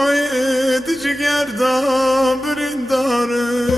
Fatma'yı Dicigerda Bridarı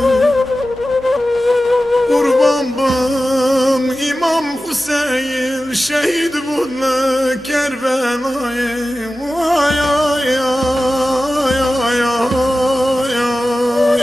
Kurban bam İmam Hüseyin Şehit bulma Kerbela'yı. Vay ay ay ay ay ay.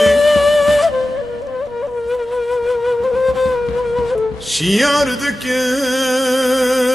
Şiar döküm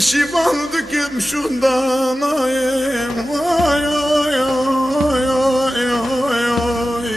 Eşi bal düküm şundan ayım ay ay ay ay ay ay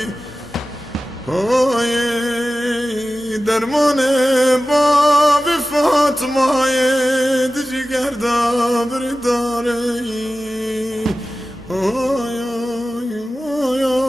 Ay dermanı babi Fatma edici gerda bir dare Ay ay ay ay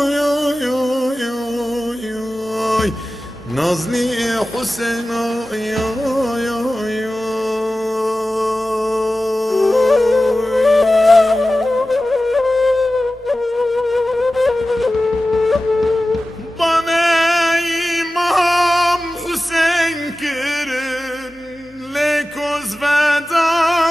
ay ay ay ay Nazlı Hüseyin ay ay ay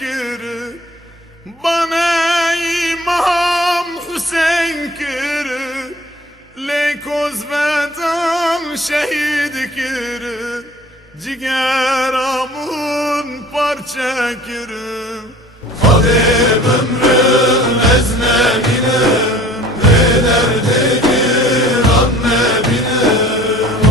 gir Bana İmam Hüseyin gir Leykoz ve dam şehit gir Ciger amun parça gir Habib ömrüm ezne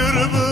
gürbüz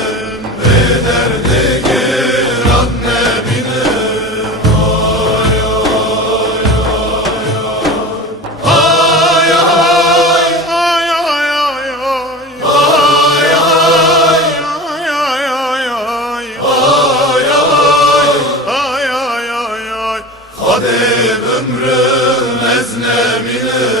Salim ömrüm eznemine.